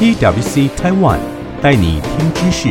PwC Taiwan 带你听知识。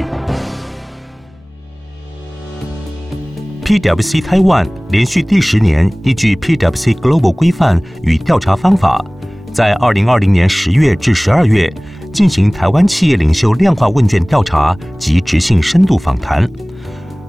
PwC Taiwan 连续第十年依据 PwC Global 规范与调查方法，在二零二零年十月至十二月进行台湾企业领袖量化问卷调查及质性深度访谈，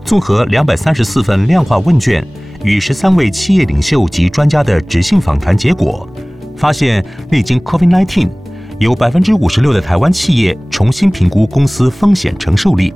综合两百三十四份量化问卷与十三位企业领袖及专家的质性访谈结果，发现历经 COVID-19，有百分之五十六的台湾企业重新评估公司风险承受力。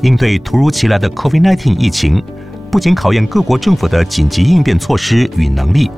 应对突如其来的 COVID-19 疫情，不仅考验各国政府的紧急应变措施与能力，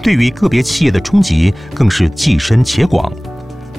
对于个别企业的冲击更是既深且广。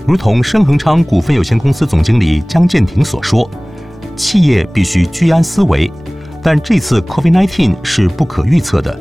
如同升恒昌股份有限公司总经理江建庭所说：“企业必须居安思危，但这次 COVID-19 是不可预测的。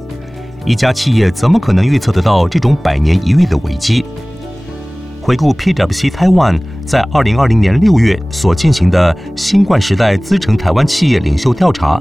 一家企业怎么可能预测得到这种百年一遇的危机？”回顾 PwC Taiwan 在二零二零年六月所进行的新冠时代资诚台湾企业领袖调查，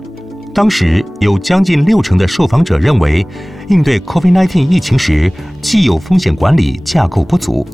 当时有将近六成的受访者认为，应对 COVID-19 疫情时，既有风险管理架构不足。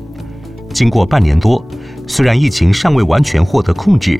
经过半年多，虽然疫情尚未完全获得控制，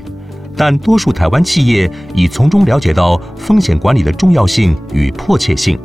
但多数台湾企业已从中了解到风险管理的重要性与迫切性。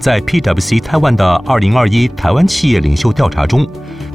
在 PwC Taiwan 的二零二一台湾企业领袖调查中，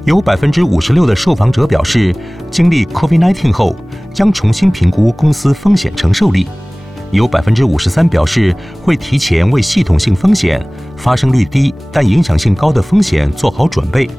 有百分之五十六的受访者表示，经历 COVID-19 后将重新评估公司风险承受力；有百分之五十三表示会提前为系统性风险、发生率低但影响性高的风险做好准备。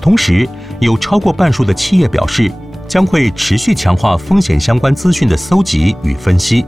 同时，有超过半数的企业表示，将会持续强化风险相关资讯的搜集与分析。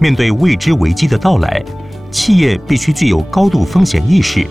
面对未知危机的到来，企业必须具有高度风险意识，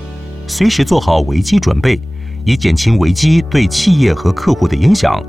随时做好危机准备，以减轻危机对企业和客户的影响。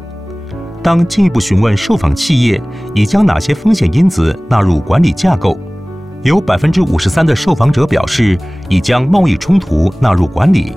当进一步询问受访企业已将哪些风险因子纳入管理架构，有百分之五十三的受访者表示已将贸易冲突纳入管理，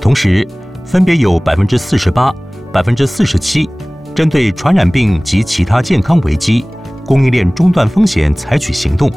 同时。分别有百分之四十八、百分之四十七，针对传染病及其他健康危机、供应链中断风险采取行动，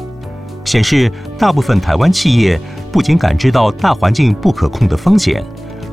显示大部分台湾企业不仅感知到大环境不可控的风险，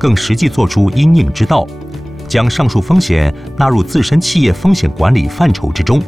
更实际做出因应之道，将上述风险纳入自身企业风险管理范畴之中。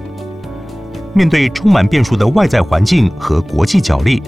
面对充满变数的外在环境和国际角力，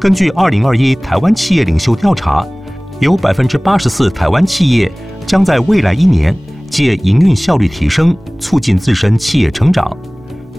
根据二零二一台湾企业领袖调查。有百分之八十四台湾企业将在未来一年借营运效率提升，促进自身企业成长。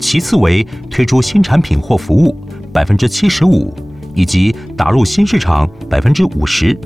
其次为推出新产品或服务，百分之七十五，以及打入新市场百分之五十。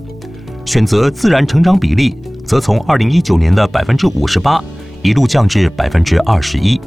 选择自然成长比例则从二零一九年的百分之五十八一路降至百分之二十一。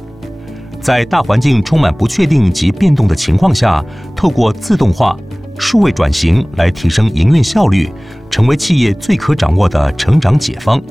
在大环境充满不确定及变动的情况下，透过自动化。数位转型来提升营运效率，成为企业最可掌握的成长解方。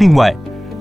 另外，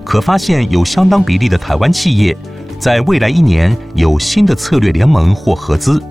可发现有相当比例的台湾企业，在未来一年有新的策略联盟或合资、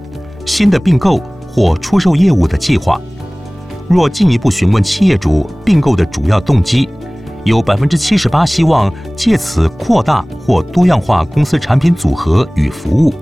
新的并购或出售业务的计划。若进一步询问企业主并购的主要动机，有百分之七十八希望借此扩大或多样化公司产品组合与服务。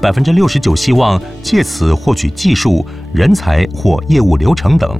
百分之六十九希望借此获取技术、人才或业务流程等。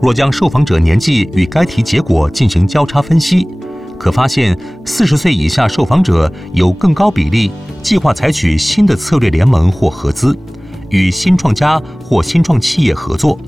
若将受访者年纪与该题结果进行交叉分析，可发现四十岁以下受访者有更高比例计划采取新的策略联盟或合资，与新创家或新创企业合作，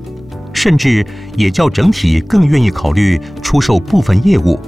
甚至也较整体更愿意考虑出售部分业务，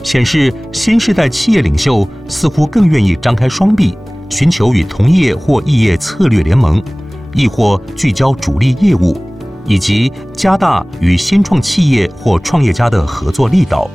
显示新世代企业领袖似乎更愿意张开双臂。寻求与同业或异业策略联盟，亦或聚焦主力业务，以及加大与新创企业或创业家的合作力道。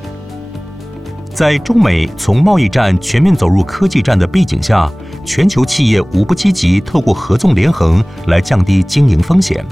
在中美从贸易战全面走入科技战的背景下，全球企业无不积极透过合纵连横来降低经营风险。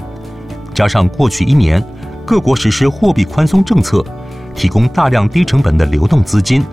加上过去一年各国实施货币宽松政策，提供大量低成本的流动资金。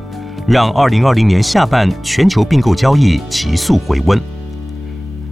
让二零二零年下半全球并购交易急速回温，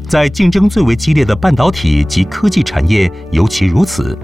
在竞争最为激烈的半导体及科技产业尤其如此。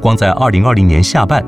光在二零二零年下半，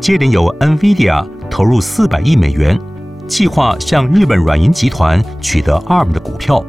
接连有 NVIDIA 投入四百亿美元，计划向日本软银集团取得 ARM 的股票；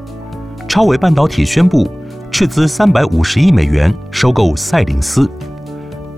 超维半导体宣布斥资三百五十亿美元收购赛灵思；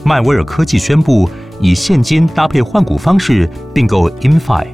迈威尔科技宣布以现金搭配换股方式并购 Infi，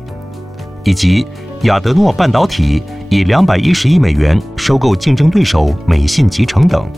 以及亚德诺半导体以两百一十亿美元收购竞争对手美信集成等。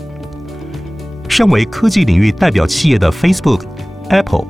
身为科技领域代表企业的 Facebook、Apple、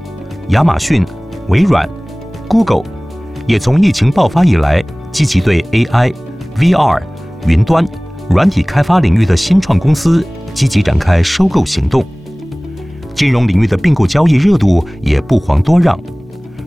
亚马逊、微软、Google，也从疫情爆发以来，积极对 AI、VR、云端、软体开发领域的新创公司积极展开收购行动。金融领域的并购交易热度也不遑多让。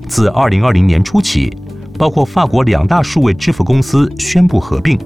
自二零二零年初起，包括法国两大数位支付公司宣布合并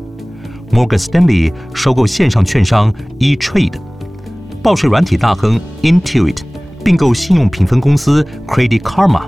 ，Morgan Stanley 收购线上券商 eTrade，报税软体大亨 Intuit 并购信用评分公司 Credit Karma。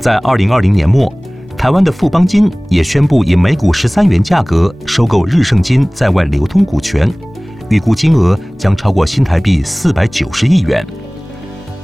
在二零二零年末，台湾的富邦金也宣布以每股十三元价格收购日盛金在外流通股权，预估金额将超过新台币四百九十亿元。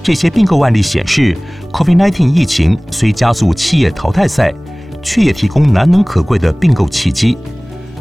这些并购案例显示，COVID-19 疫情虽加速企业淘汰赛，却也提供难能可贵的并购契机。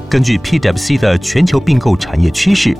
根据 PwC 的全球并购产业趋势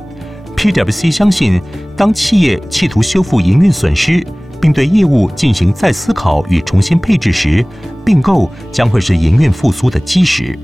，PwC 相信，当企业企图修复营运损失，并对业务进行再思考与重新配置时，并购将会是营运复苏的基石。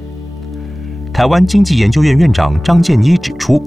台湾经济研究院院长张建一指出，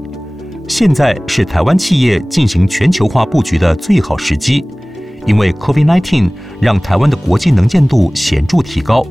现在是台湾企业进行全球化布局的最好时机。因为 COVID-19 让台湾的国际能见度显著提高，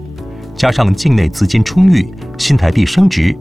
加上境内资金充裕，新台币升值，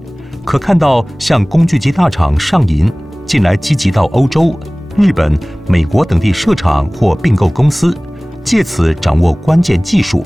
可看到像工具机大厂上银近来积极到欧洲、日本、美国等地设厂或并购公司，借此掌握关键技术。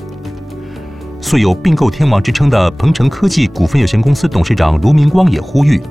素有并购天王之称的鹏程科技股份有限公司董事长卢明光也呼吁，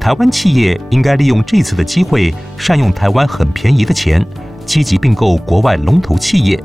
台湾企业应该利用这次的机会，善用台湾很便宜的钱。积极并购国外龙头企业，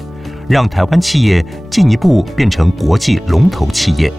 让台湾企业进一步变成国际龙头企业。